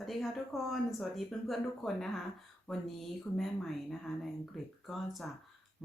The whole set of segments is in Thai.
วัสดีค่ะทุกคน สวัสดีเพื่อนๆทุกคนนะคะ วันนี้คุณแม่ใหม่นะคะในอังกฤษก็จะ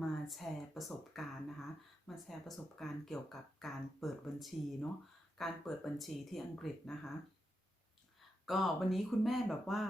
มาแชร์ประสบการณ์นะคะ มาแชร์ประสบการณ์เกี่ยวกับการเปิดบัญชีเนาะ การเปิดบัญชีที่อังกฤษนะคะ ก็วันนี้คุณแม่แบบว่า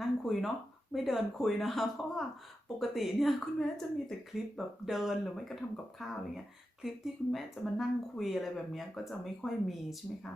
นั่งคุยเนาะ ไม่เดินคุยนะคะ เพราะว่าปกติเนี่ยคุณแม่จะมีแต่คลิปแบบเดินหรือไม่ก็ทำกับข้าวอะไรเงี้ย คลิปที่คุณแม่จะมานั่งคุยอะไรแบบเนี้ยก็จะไม่ค่อยมีใช่ไหมคะ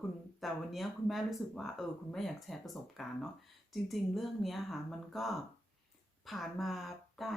คุณแต่วันนี้คุณแม่รู้สึกว่าเออคุณแม่อยากแชร์ประสบการณ์เนาะจริง ๆ เรื่องนี้ค่ะมันก็ผ่านมาได้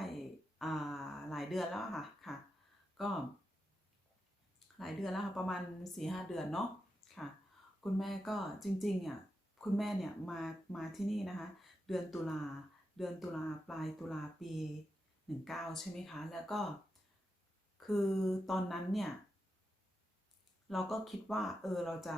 หลายเดือนแล้วค่ะค่ะ ก็ หลายเดือนแล้วค่ะประมาณสี่ห้าเดือนเนาะค่ะ คุณแม่ก็จริงๆอะคุณแม่เนี่ยมามาที่นี่นะคะ เดือนตุลาเดือนตุลาปลายตุลาปีหนึ่งเก้าใช่ไหมคะ แล้วก็คือตอนนั้นเนี่ย เราก็คิดว่า เออเราจะ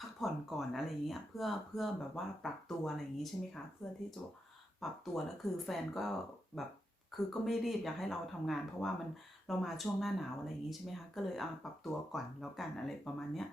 พักผ่อนก่อนอะไรอย่างเงี้ยเพื่อเพื่อแบบว่าปรับตัวอะไรอย่างงี้ใช่ไหมคะ เพื่อที่จะปรับตัวแล้วคือแฟนก็แบบคือก็ไม่รีบอยากให้เราทำงาน เพราะว่ามันเรามาช่วงหน้าหนาวอะไรอย่างงี้ใช่ไหมคะก็เลยเอาปรับตัวก่อนแล้วกันอะไรประมาณเนี้ย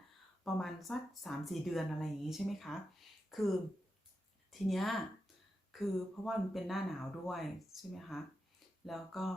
ประมาณสักสามสี่เดือนอะไรอย่างงี้ใช่ไหมคะ คือทีเนี้ยคือเพราะว่ามันเป็นหน้าหนาวด้วยใช่ไหมคะ แล้วก็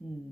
อืม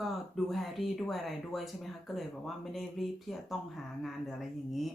ก็ดูแฮร์รี่ด้วยอะไรด้วยใช่ไหมคะก็เลยแบบว่าไม่ได้รีบที่จะต้องหางานหรืออะไรอย่างนี้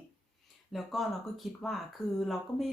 แล้วก็เราก็คิดว่าคือเราก็ไม่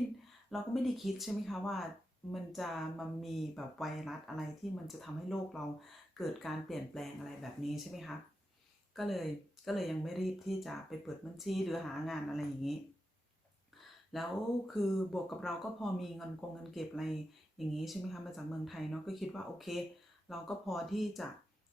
เราก็ไม่ได้คิดใช่ไหมคะว่ามันจะมันมีแบบไวรัสอะไรที่มันจะทำให้โลกเราเกิดการเปลี่ยนแปลงอะไรแบบนี้ใช่ไหมคะก็เลยก็เลยยังไม่รีบที่จะไปเปิดบัญชีหรือหางานอะไรอย่างนี้ แล้วคือบวกกับเราก็พอมีเงินกงเงินเก็บอะไรอย่างนี้ใช่ไหมคะมาจากเมืองไทยเนาะก็คิดว่าโอเค เราก็พอที่จะ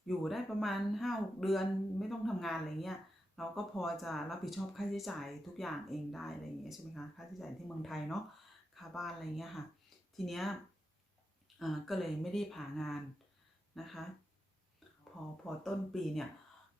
อยู่ได้ประมาณ5-6เดือนไม่ต้องทำงานอะไรเงี้ยเราก็พอจะรับผิดชอบค่าใช้จ่ายทุกอย่างเองได้อะไรเงี้ยใช่ไหมคะค่าใช้จ่ายที่เมืองไทยเนาะค่าบ้านอะไรเงี้ยค่ะ ทีเนี้ยอ่าก็เลยไม่ได้ผ่างานนะคะ พอพอต้นปีเนี่ย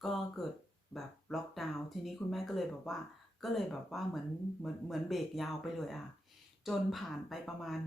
ก็เกิดแบบล็อกดาวน์ทีนี้คุณแม่ก็เลยแบบว่าก็เลยแบบว่าเหมือนเหมือนเหมือนเบรกยาวไปเลยอะจนผ่านไปประมาณ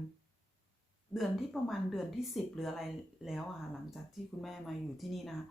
เดือนที่ประมาณเดือนที่สิบหรืออะไรแล้วอะค่ะหลังจากที่คุณแม่มาอยู่ที่นี่นะคะ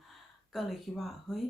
ก็เลยคิดว่าเฮ้ย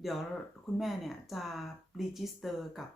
เดี๋ยวคุณแม่เนี่ยจะรีจิสเตอร์กับ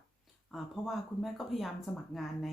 เพราะว่าคุณแม่ก็พยายามสมัครงานใน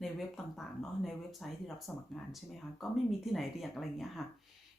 ในเว็บต่างๆเนาะในเว็บไซต์ที่รับสมัครงานใช่ไหมคะก็ไม่มีที่ไหนเรียกอะไรเงี้ยค่ะ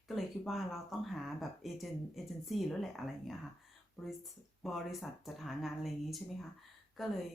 ก็เลยคิดว่าเราต้องหาแบบเอเจนต์เอเจนซี่แล้วแหละอะไรเงี้ยค่ะบริษัทบริษัทจัดหางานอะไรอย่างงี้ใช่ไหมคะก็เลย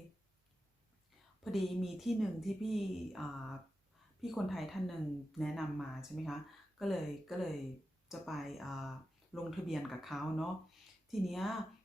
พอดีมีที่หนึ่งที่พี่ พี่คนไทยท่านหนึ่งแนะนำมาใช่ไหมคะ ก็เลยก็เลยจะไปลงทะเบียนกับเขาเนาะ ทีเนี้ย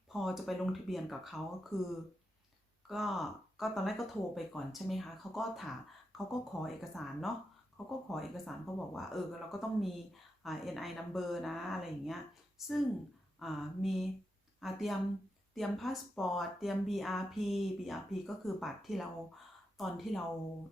พอจะไปลงทะเบียนกับเขาคือ ก็ก็ตอนแรกก็โทรไปก่อนใช่ไหมคะเขาก็ถามเขาก็ขอเอกสารเนาะเขาก็ขอเอกสารเขาบอกว่าเออเราก็ต้องมีอ่า NI number นะอะไรอย่างเงี้ย ซึ่งอ่ามีอ่าเตรียมเตรียมพาสปอร์ตเตรียม BRP BRP ก็คือบัตรที่เรา ตอนที่เรา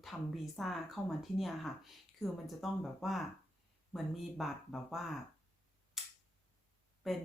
ทำวีซ่าเข้ามาที่เนี่ยค่ะ คือมันจะต้องแบบว่าเหมือนมีบัตรแบบว่า เป็น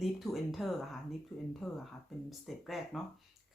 leave to enter อะค่ะ leave to enter อะค่ะ เป็นสเต็ปแรกเนาะ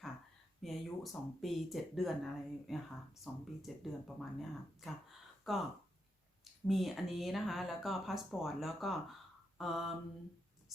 ค่ะ มีอายุ 2 ปี 7 เดือนอะไรเนี่ยค่ะ2ปี 7 เดือนประมาณเนี้ยค่ะค่ะก็มีอันนี้นะคะ แล้วก็พาสปอร์ต แล้วก็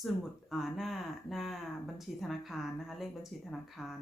สมุดหน้าหน้าบัญชีธนาคารนะคะ เลขบัญชีธนาคาร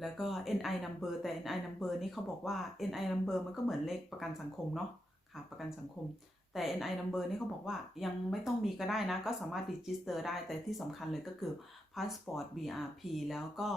แล้วก็ NI number แต่ NI number นี่เขาบอกว่า NI number มันก็เหมือนเลขประกันสังคมเนาะค่ะประกันสังคม แต่ NI number นี่เขาบอกว่ายังไม่ต้องมีก็ได้นะ ก็สามารถ register ได้แต่ที่สำคัญเลยก็คือ passport BRP แล้วก็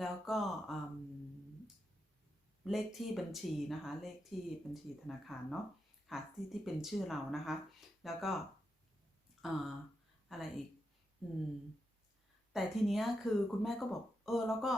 แล้วก็เลขที่บัญชีนะคะ เลขที่บัญชีธนาคารเนาะค่ะที่ที่เป็นชื่อเรานะคะ แล้วก็เอ่ออะไรอีก อืมแต่ทีเนี้ยคือคุณแม่ก็บอก เออแล้วก็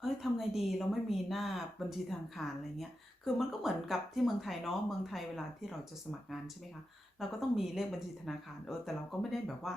เอ้ยทำไงดีเราไม่มีหน้าบัญชีธนาคารอะไรเงี้ย คือมันก็เหมือนกับที่เมืองไทยเนาะเมืองไทยเวลาที่เราจะสมัครงานใช่ไหมคะเราก็ต้องมีเลขบัญชีธนาคารเออแต่เราก็ไม่ได้แบบว่า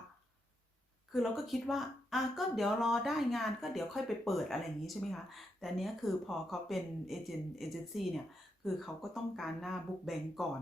คือเราก็คิดว่าอะก็เดี๋ยวรอได้งานก็เดี๋ยวค่อยไปเปิดอะไรอย่างนี้ใช่ไหมคะแต่เนี้ยคือพอเขาเป็นเอเจนต์เอเจนซี่เนี่ยคือเขาก็ต้องการหน้าบุ๊กแบงก์ก่อน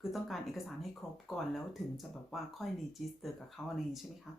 คือต้องการเอกสารให้ครบก่อนแล้วถึงจะแบบว่าค่อยรีจิสเตอร์กับเขาอะไรอย่างนี้ใช่ไหมคะ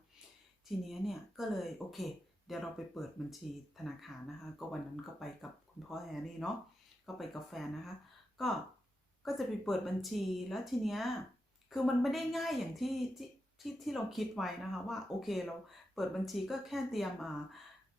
ทีเนี้ยเนี่ยก็เลยโอเค เดี๋ยวเราไปเปิดบัญชีธนาคารนะคะ ก็วันนั้นก็ไปกับคุณพ่อแฮร์รี่เนาะก็ไปกับแฟนนะคะ ก็ก็จะไปเปิดบัญชีแล้วทีเนี้ยคือมันไม่ได้ง่ายอย่างที่ที่ที่ที่เราคิดไว้นะคะว่าโอเคเราเปิดบัญชีก็แค่เตรียมอ่า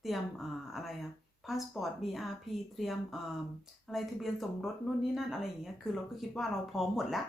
เตรียมอ่าอะไรอะพาสปอร์ต BRP เตรียมอ่าอะไรทะเบียนสมรสนู่นนี่นั่นอะไรอย่างเงี้ยคือเราก็คิดว่าเราพร้อมหมดแล้ว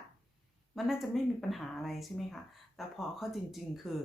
มันน่าจะไม่มีปัญหาอะไรใช่ไหมคะแต่พอเข้าจริง ๆ คือ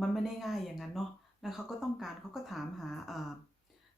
มันไม่ได้ง่ายอย่างนั้นเนาะ แล้วเขาก็ต้องการเขาก็ถามหา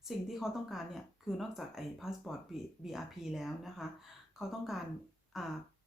สิ่งที่เขาต้องการเนี่ยคือนอกจากไอ้พาสปอร์ต BRP แล้วนะคะเขาต้องการอ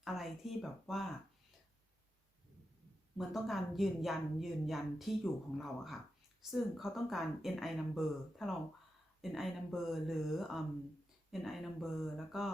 อะไรที่แบบว่า เหมือนต้องการยืนยันยืนยันที่อยู่ของเราอะค่ะ ซึ่งเขาต้องการ NI number ถ้าเรา NI number หรืออืม NI number แล้วก็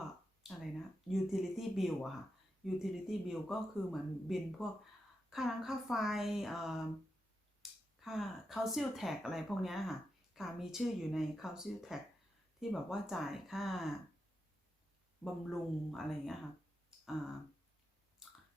อะไรนะ utility bill อะค่ะ utility bill ก็คือเหมือนบินพวกค่าน้ำค่าไฟ ค่า council tax อะไรพวกนี้ค่ะ ค่ะมีชื่ออยู่ใน council tax ที่แบบว่าจ่ายค่าบำรุงอะไรอย่างเงี้ยค่ะ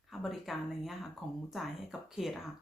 ค่าบริการอะไรเงี้ยค่ะ ของจ่ายให้กับเขตอะค่ะ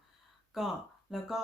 ก็แล้วก็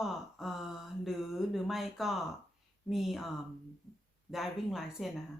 หรือหรือไม่ก็มี driving license นะคะ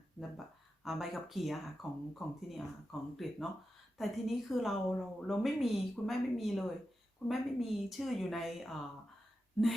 ใบขับขี่อะค่ะของของที่นี่อะค่ะของอังกฤษเนาะแต่ทีนี้คือเราเราเราไม่มีคุณแม่ไม่มีเลย คุณแม่ไม่มีชื่ออยู่ในอ ใน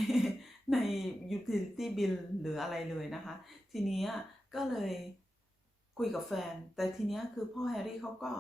ใน utility bill หรืออะไรเลยนะคะ ทีนี้ก็เลยคุยกับแฟน แต่ทีเนี้ยคือพ่อแฮร์รี่เขาก็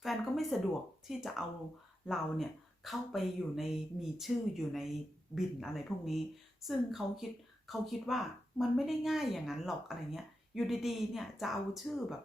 แฟนก็ไม่สะดวกที่จะเอาเราเนี่ยเข้าไปอยู่ในมีชื่ออยู่ในบินอะไรพวกนี้ ซึ่งเขาคิดเขาคิดว่ามันไม่ได้ง่ายอย่างนั้นหรอกอะไรเงี้ย อยู่ดีๆเนี่ยจะเอาชื่อแบบ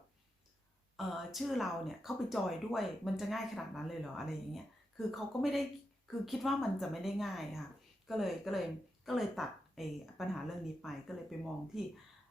เอ่อชื่อเราเนี่ยเข้าไปจอยด้วยมันจะง่ายขนาดนั้นเลยเหรออะไรอย่างเงี้ย คือเขาก็ไม่ได้คือคิดว่ามันจะไม่ได้ง่ายค่ะ ก็เลยก็เลยก็เลยตัดไอ้ปัญหาเรื่องนี้ไปก็เลยไปมองที่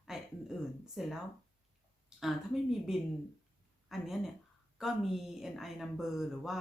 ไอ้อื่น ๆ เสร็จแล้วอ่าถ้าไม่มีบินอันเนี้ยเนี่ยก็มี NI number หรือว่า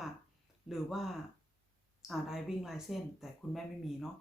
หรือว่าอ่า driving license แต่คุณแม่ไม่มีเนาะ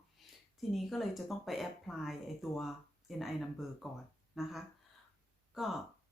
ทีนี้ก็เลยจะต้องไป apply ไอตัว NI number ก่อนนะคะ ก็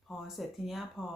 พอเสร็จทีเนี้ยพอ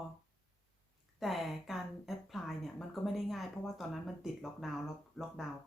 แต่การ apply เนี่ยมันก็ไม่ได้ง่ายเพราะว่าตอนนั้นมันติดล็อกดาวน์ล็อกดาวน์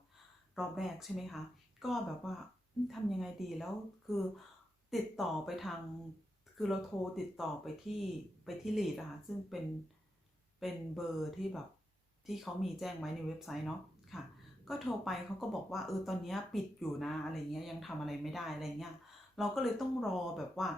รอบแรกใช่ไหมคะ ก็แบบว่าทำยังไงดีแล้วคือติดต่อไปทาง คือเราโทรติดต่อไปที่ไปที่ลีดอะค่ะซึ่งเป็นเป็นเบอร์ที่แบบที่เขามีแจ้งไว้ในเว็บไซต์เนาะค่ะ ก็โทรไปเขาก็บอกว่าเออตอนนี้ปิดอยู่นะอะไรเงี้ยยังทำอะไรไม่ได้อะไรเงี้ยเราก็เลยต้องรอแบบว่า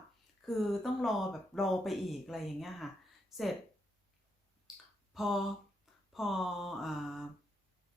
คือต้องรอแบบรอไปอีกอะไรอย่างเงี้ยค่ะ เสร็จ พอพออ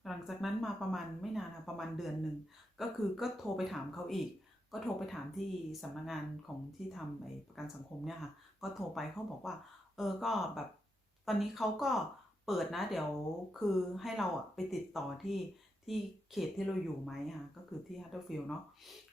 หลังจากนั้นมาประมาณไม่นานค่ะประมาณเดือนหนึ่ง ก็คือก็โทรไปถามเขาอีก ก็โทรไปถามที่สำนักงานของที่ทำไอ้ประกันสังคมเนี่ยค่ะ ก็โทรไปเขาบอกว่า เออก็แบบตอนนี้เขาก็เปิดนะ เดี๋ยวคือให้เราอะไปติดต่อที่ที่เขตที่เราอยู่ไหมค่ะก็คือที่ฮัตเตอร์ฟิลด์เนาะ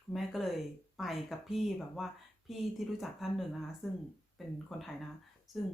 คุณแม่ก็เลยไปกับพี่แบบว่าพี่ที่รู้จักท่านหนึ่งนะคะ ซึ่งเป็นคนไทยนะ ซึ่ง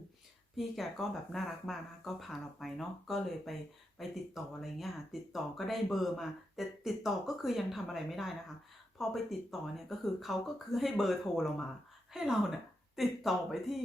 พี่แกก็แบบน่ารักมากนะคะก็พาเราไปเนาะก็เลยไปไปติดต่ออะไรเงี้ยค่ะติดต่อก็ได้เบอร์มา แต่ติดต่อก็คือยังทำอะไรไม่ได้นะคะ พอไปติดต่อเนี่ยก็คือเขาก็คือให้เบอร์โทรเรามา ให้เราเนี่ยติดต่อไปที่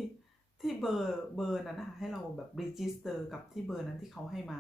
ที่เบอร์เบอร์นั้นนะคะให้เราแบบรีจิสเตอร์กับที่เบอร์นั้นที่เขาให้มา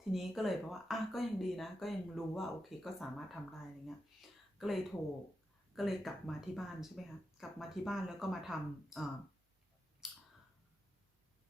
ทีนี้ก็เลยบอกว่าอะก็ยังดีนะ ก็ยังรู้ว่าโอเคก็สามารถทำได้อะไรเงี้ยก็เลยโทรก็เลยกลับมาที่บ้านใช่ไหมคะกลับมาที่บ้านแล้วก็มาทำเอ่อ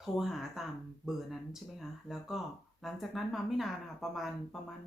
โทรหาตามเบอร์นั้นใช่ไหมคะแล้วก็หลังจากนั้นมาไม่นานนะคะประมาณประมาณ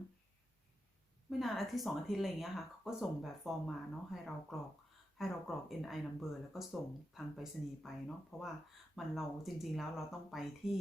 ไม่นานอาทิตย์สองอาทิตย์อะไรเงี้ยค่ะเขาก็ส่งแบบฟอร์มมาเนาะให้เรากรอกให้เรากรอก NI number แล้วก็ส่งทางไปรษณีย์ไปเนาะเพราะว่ามันเราจริง ๆ แล้วเราต้องไปที่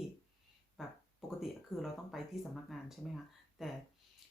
แบบปกติคือเราต้องไปที่สำนักงานใช่ไหมคะแต่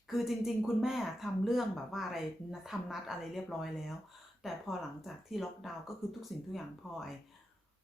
คือจริง ๆ คุณแม่ทำเรื่องแบบว่าอะไรทำนัดอะไรเรียบร้อยแล้ว แต่พอหลังจากที่ล็อกดาวน์ก็คือทุกสิ่งทุกอย่างพอไอ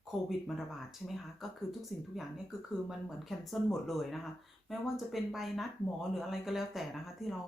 โควิดมันระบาดใช่ไหมคะ ก็คือทุกสิ่งทุกอย่างเนี่ยก็คือมันเหมือนแคนเซิลหมดเลยนะคะ ไม่ว่าจะเป็นใบนัดหมอหรืออะไรก็แล้วแต่นะคะ ที่เรา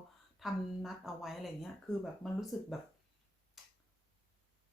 ทำนัดเอาไว้อะไรเงี้ย คือแบบมันรู้สึกแบบ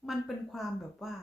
มันเป็นความแบบว่า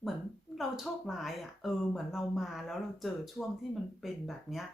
เหมือนเราโชคร้ายอะ่ะ เออ เหมือนเรามาแล้วเราเจอช่วงที่มันเป็นแบบเนี้ย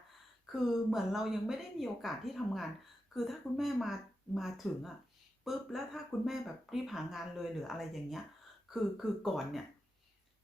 คือเหมือนเรายังไม่ได้มีโอกาสที่ทำงาน คือถ้าคุณแม่มามาถึงอะ่ะปุ๊บแล้วถ้าคุณแม่แบบรีบหางานเลยหรืออะไรอย่างเงี้ย คือคือก่อนเนี่ย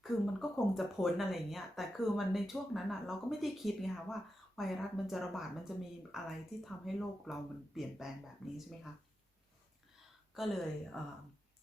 คือมันก็คงจะพ้นอะไรเงี้ย แต่คือมันในช่วงนั้นอะ่ะ เราก็ไม่ได้คิดไงคะว่าไวรัสมันจะระบาดมันจะมีอะไรที่ทำให้โลกเรามันเปลี่ยนแปลงแบบนี้ใช่ไหมคะ ก็เลยเอ่อ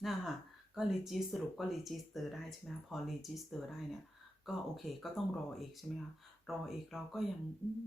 น่าค่ะก็รีจิสรุปก็รีจิสเตอร์ได้ใช่ไหมคะพอรีจิสเตอร์ได้เนี่ย ก็โอเค ก็ต้องรออีกใช่ไหมคะรออีกเราก็ยัง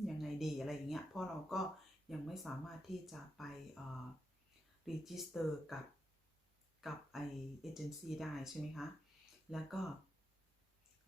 ยังไงดีอะไรอย่างเงี้ยเพราะเราก็ยังไม่สามารถที่จะไปเอ่อรีจิสเตอร์กับกับไอเอเจนซี่ได้ใช่ไหมคะแล้วก็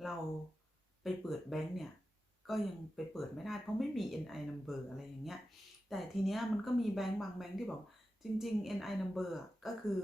เราไปเปิดแบงค์เนี่ยก็ยังไปเปิดไม่ได้ เพราะไม่มี NI number อะไรอย่างเงี้ย แต่ทีเนี้ยมันก็มีแบงค์บางแบงค์ที่บอกจริง ๆ NI number ก็คือ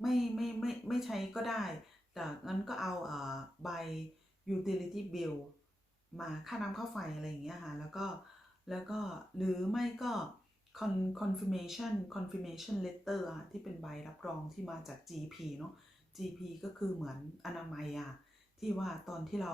ไม่ไม่ไม่ไม่ใช้ก็ได้ แต่งั้นก็เอาเอ่อใบ utility bill มาค่าน้ำค่าไฟอะไรอย่างเงี้ยค่ะ แล้วก็แล้วก็หรือไม่ก็ con- confirmation confirmation letter ที่เป็นใบรับรองที่มาจาก GP เนาะ GP ก็คือเหมือนอนามัยอะ ที่ว่าตอนที่เรา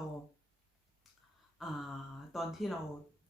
อตอนที่เรา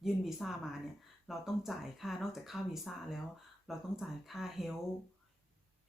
ยื่นวีซ่ามาเนี่ย เราต้องจ่ายค่านอกจากค่าวีซ่าแล้ว เราต้องจ่ายค่า health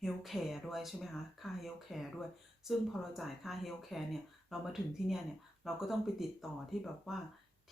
health care ด้วยใช่ไหมคะ ค่า health care ด้วย ซึ่งพอเราจ่ายค่า health care เนี่ย เรามาถึงที่เนี่ยเนี่ย เราก็ต้องไปติดต่อที่แบบว่า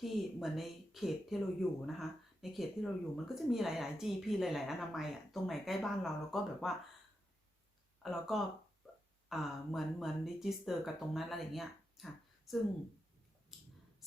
ที่เหมือนในเขตที่เราอยู่นะคะ ในเขตที่เราอยู่มันก็จะมีหลาย ๆ GP หลาย ๆ อนามัยอะตรงไหนใกล้บ้านเราเราก็แบบว่าเราก็เหมือนเหมือนรีจิสเตอร์กับตรงนั้นอะไรอย่างเงี้ย ซึ่ง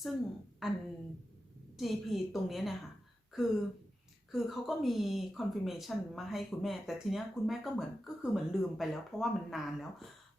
ซึ่งอัน GP ตรงนี้เนี่ยค่ะ คือ คือเขาก็มี confirmation มาให้คุณแม่ แต่ทีเนี้ยคุณแม่ก็เหมือน ก็คือเหมือนลืมไปแล้ว เพราะว่ามันนานแล้ว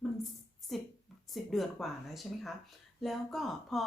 มันสิบสิบเดือนกว่าแล้วใช่ไหมคะ แล้วก็พอ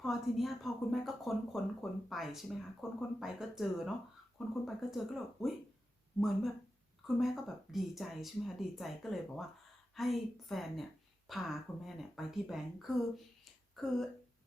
พอทีเนี้ยพอคุณแม่ก็ค้นค้นค้นไปใช่ไหมคะ ค้นค้นไปก็เจอเนาะ ค้นค้นไปก็เจอ ก็เลยอุ๊ยเหมือนแบบ คุณแม่ก็แบบดีใจใช่ไหมคะ ดีใจ ก็เลยบอกว่าให้แฟนเนี่ย พาคุณแม่เนี่ยไปที่แบงค์คือ คือ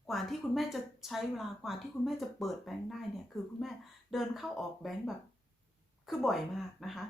กว่าที่คุณแม่จะใช้เวลากว่าที่คุณแม่จะเปิดแบงค์ได้เนี่ยคือคุณแม่เดินเข้าออกแบงค์แบบคือบ่อยมากนะคะ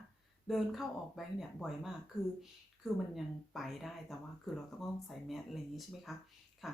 เดินเข้าออกแบงค์เนี่ยบ่อยมากคือ คือมันยังไปได้แต่ว่า คือเราต้องใส่แมสอะไรอย่างนี้ใช่ไหมคะค่ะ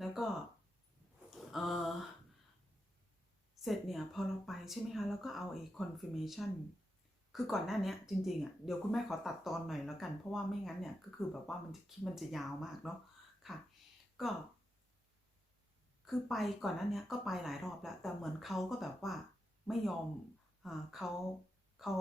แล้วก็เออเสร็จเนี่ยพอเราไปใช่ไหมคะแล้วก็เอาไอ้ confirmation คือก่อนหน้านี้จริงๆอะเดี๋ยวคุณแม่ขอตัดตอนหน่อยแล้วกัน เพราะว่าไม่งั้นเนี่ยก็คือแบบว่ามันจะคลิปมันจะยาวมากเนาะค่ะ ก็ คือไปก่อนหน้านี้ก็ไปหลายรอบแล้ว แต่เหมือนเขาก็แบบว่าไม่ยอมอ่าเขาเขา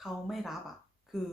เขาไม่รับอะ คือ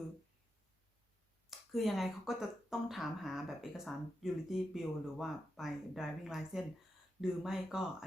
คือยังไงเขาก็จะต้องถามหาแบบเอกสาร utility bill หรือว่าไป driving license หรือไม่ก็ไอ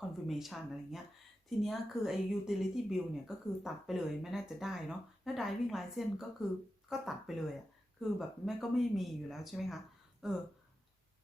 confirmation อะไรเงี้ย ทีเนี้ยคือไอ utility bill เนี่ยก็คือตัดไปเลยไม่น่าจะได้เนาะแล้ว driving license ก็คือก็ตัดไปเลยอะ่ะคือแบบแม่ก็ไม่มีอยู่แล้วใช่ไหมคะเออ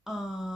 เออ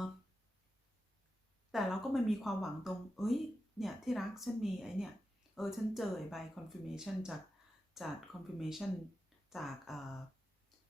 แต่เราก็ไม่มีความหวังตรง เอ้ย เนี่ย ที่รักฉันมีไอเนี่ย เออ ฉันเจอไอใบ confirmation จากจาก confirmation จากเอ่อ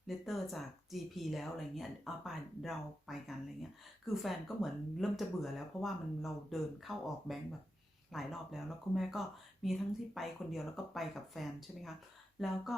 letter จาก GP แล้วอะไรเงี้ยเอาไปเราไปกันอะไรเงี้ย คือแฟนก็เหมือนเริ่มจะเบื่อแล้ว เพราะว่ามันเราเดินเข้าออกแบงค์แบบ หลายรอบแล้ว แล้วคุณแม่ก็มีทั้งที่ไปคนเดียวแล้วก็ไปกับแฟนใช่ไหมคะแล้วก็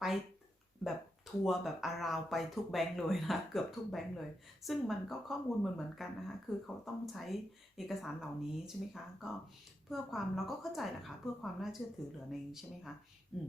ไปแบบทัวร์แบบอาราวไปทุกแบงค์เลยนะเกือบทุกแบงค์เลย ซึ่งมันก็ข้อมูลเหมือนเหมือนกันนะคะคือเขาต้องใช้เอกสารเหล่านี้ใช่ไหมคะก็เพื่อความเราก็เข้าใจแหละค่ะเพื่อความน่าเชื่อถือเหลือในใช่ไหมคะอืม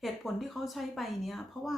เหตุผลที่เขาใช้ใบเนี้ยเพราะว่า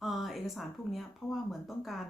เออเอกสารพวกเนี้ยเพราะว่าเหมือนต้องการ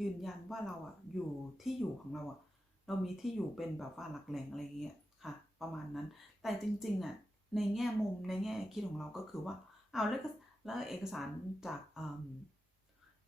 ยืนยันว่าเราอะอยู่ที่อยู่ของเราอะ เรามีที่อยู่เป็นแบบว่าหลักแหล่งอะไรเงี้ยค่ะ ประมาณนั้น แต่จริงๆอะในแง่มุมในแง่คิดของเราก็คือว่าเอาแล้วก็แล้วเอกสารจากเอ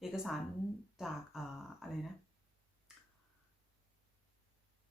เอกสารจากออะไรนะ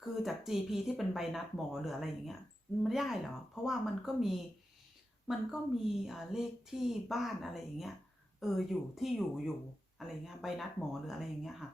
คือจาก GP ที่เป็นใบนัดหมอหรืออะไรอย่างเงี้ยมันได้เหรอ เพราะว่ามันก็มีมันก็มีเลขที่บ้านอะไรอย่างเงี้ยเอออยู่ที่อยู่อยู่อะไรเงี้ยใบนัดหมอหรืออะไรอย่างเงี้ยค่ะ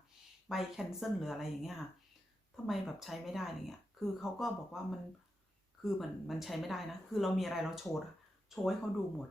ใบแคนเซิลหรืออะไรอย่างเงี้ยค่ะ ทำไมแบบใช้ไม่ได้อะไรเงี้ย คือเขาก็บอกว่ามันคือมันมันใช้ไม่ได้นะ คือเรามีอะไรเราโชว์โชว์ให้เขาดูหมด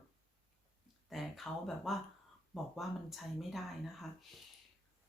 แต่เขาแบบว่าบอกว่ามันใช้ไม่ได้นะคะ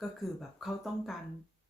ก็คือแบบเขาต้องการ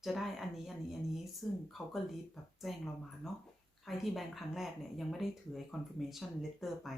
จะได้อันนี้อันนี้อันนี้ซึ่งเขาก็รีดแบบแจ้งเรามาเนาะใครที่แบงค์ครั้งแรกเนี่ยยังไม่ได้ถือไอ้ confirmation letter ไป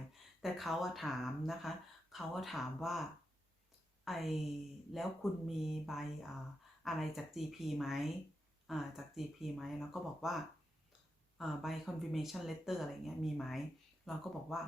แต่เขาอะถามนะคะ เขาอะถามว่าไอแล้วคุณมีใบอะไรจาก GP ไหม จาก GP ไหมแล้วก็บอกว่าใบ confirmation letter อะไรเงี้ยมีไหมเราก็บอกว่า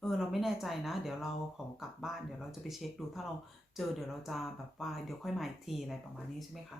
เออเราไม่แน่ใจนะ เดี๋ยวเราขอกลับบ้านเดี๋ยวเราจะไปเช็คดูถ้าเราเจอเดี๋ยวเราจะแบบว่าเดี๋ยวค่อยมาอีกทีอะไรประมาณนี้ใช่ไหมคะ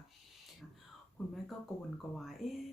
คุณแม่ก็โกนกวายเอ๊ะ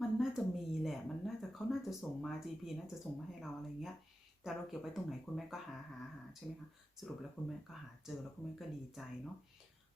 มันน่าจะมีแหละ มันน่าจะเขาน่าจะส่งมา GP น่าจะส่งมาให้เราอะไรเงี้ย แต่เราเก็บไว้ตรงไหนคุณแม่ก็หาหาหาใช่ไหมคะสรุปแล้วคุณแม่ก็หาเจอแล้วคุณแม่ก็ดีใจเนาะ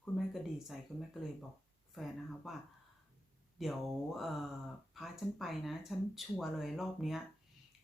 คุณแม่ก็ดีใจคุณแม่ก็เลยบอกแฟนนะคะว่า เดี๋ยวพาฉันไปนะ ฉันชัวร์เลยรอบเนี้ย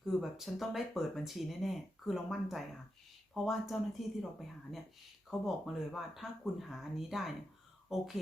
คือแบบฉันต้องได้เปิดบัญชีแน่ๆ คือเรามั่นใจอะเพราะว่าเจ้าหน้าที่ที่เราไปหาเนี่ยเขาบอกมาเลยว่าถ้าคุณหาอันนี้ได้เนี่ยโอเค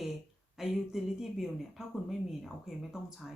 ไอ utility bill เนี่ยถ้าคุณไม่มีเนี่ยโอเคไม่ต้องใช้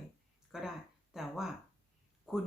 ก็ได้ แต่ว่าคุณ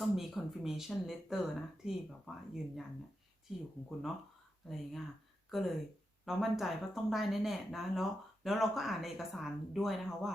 ต้องมี confirmation letter นะ ที่แบบว่ายืนยันเนี่ยที่อยู่ของคุณเนาะอะไรอย่างเงี้ยก็เลย เรามั่นใจว่าต้องได้แน่ๆนะแล้วแล้วเราก็อ่านในเอกสารด้วยนะคะว่า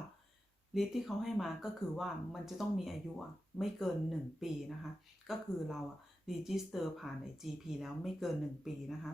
ลิสที่เขาให้มาก็คือว่ามันจะต้องมีอายุไม่เกิน 1 ปีนะคะ ก็คือเราอะรีจิสเตอร์ผ่านไอ GP แล้วไม่เกิน 1 ปีนะคะ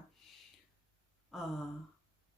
เออ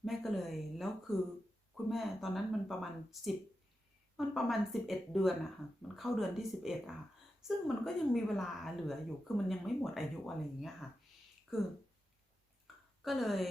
แม่ก็เลยแล้วคือคุณแม่ตอนนั้นมันประมาณ 10 มันประมาณ 11 เดือนอะค่ะมันเข้าเดือนที่ 11อะค่ะซึ่งมันก็ยังมีเวลาเหลืออยู่คือมันยังไม่หมดอายุอะไรอย่างเงี้ยค่ะ คือ ก็เลย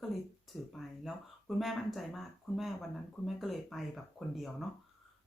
ก็เลยถือไปแล้วคุณแม่มั่นใจมาก คุณแม่วันนั้น คุณแม่ก็เลยไปแบบคนเดียวเนาะ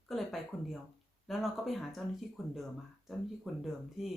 ก็เลยไปคนเดียว แล้วเราก็ไปหาเจ้าหน้าที่คนเดิมอะเจ้าหน้าที่คนเดิมที่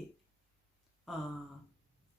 เอ่อ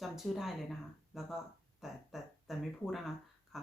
จำชื่อได้เลยนะคะ แล้วก็แต่แต่แต่ไม่พูดนะคะค่ะ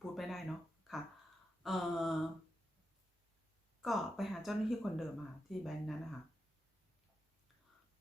พูดไม่ได้เนาะค่ะเออก็ไปหาเจ้าหน้าที่คนเดิมค่ะที่แบงค์นั้นนะคะ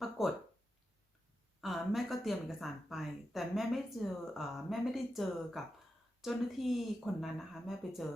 ปรากฏ แม่ก็เตรียมเอกสารไป แต่แม่ไม่เจออแม่ไม่ได้เจอกับเจ้าหน้าที่คนนั้นนะคะ แม่ไปเจอ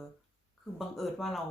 คือบังเอิญว่าเรา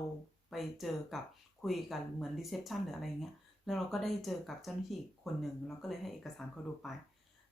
ไปเจอกับคุยกันเหมือนรีเซพชันหรืออะไรเงี้ยแล้วเราก็ได้เจอกับเจ้าหน้าที่คนหนึ่งเราก็เลยให้เอกสารเขาดูไป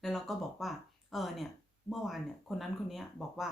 แล้วเราก็บอกว่าเออเนี่ยเมื่อวานเนี่ยคนนั้นคนนี้บอกว่า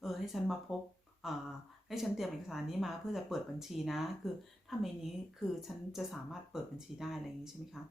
เออให้ฉันมาพบอ่าให้ฉันเตรียมเอกสารนี้มาเพื่อจะเปิดบัญชีนะ คือถ้าไม่นี้คือฉันจะสามารถเปิดบัญชีได้อะไรอย่างนี้ใช่ไหมคะ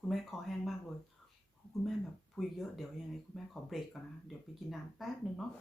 คุณแม่คอแห้งมากเลยเพราะคุณแม่แบบคุยเยอะเดี๋ยวยังไงคุณแม่ขอเบรกก่อนนะ เดี๋ยวไปกินน้ำแป๊บหนึ่งเนาะ